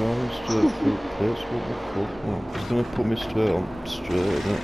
through plates, what the fuck, man? It's gonna put me straight on straight, isn't it?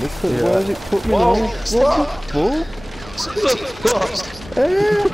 Look at Yeah. where's it put me Whoa, now? What the fuck? Eh?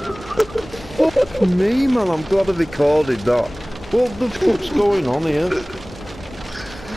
Fuck me, man, I'm glad I recorded that. What the fuck's going on here?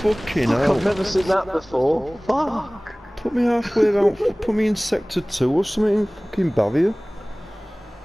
Fucking hell. I've never seen that before. Fuck. Put me halfway around, put me in sector 2 or something fucking Bavia.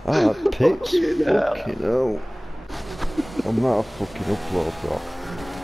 Ah, pits. Fucking hell. Fucking hell. I'm not a fucking upload rock.